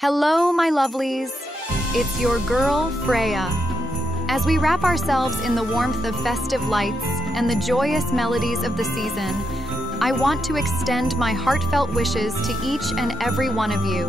Hello, my lovelies. It's your girl, Freya. As we wrap ourselves in the warmth of festive lights and the joyous melodies of the season, I want to extend my heartfelt wishes to each and every one of you.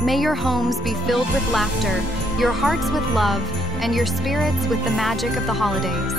May your homes be filled with laughter, your hearts with love, and your spirits with the magic of the holidays.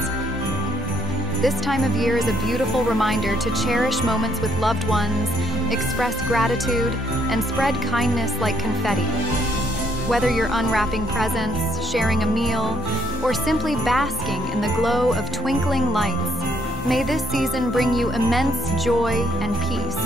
This time of year is a beautiful reminder to cherish moments with loved ones, express gratitude, and spread kindness like confetti. Whether you're unwrapping presents, sharing a meal, or simply basking in the glow of twinkling lights, may this season bring you immense joy and peace.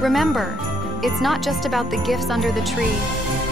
Remember, it's not just about the gifts under the tree,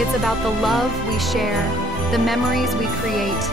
it's about the love we share, the memories we create,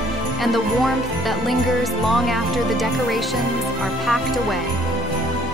and the warmth that lingers long after the decorations are packed away.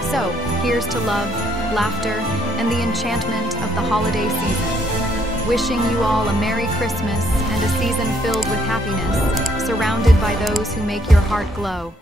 So, here's to love, laughter, and the enchantment of the holiday season. Wishing you all a Merry Christmas and a season filled with happiness, surrounded by those who make your heart glow.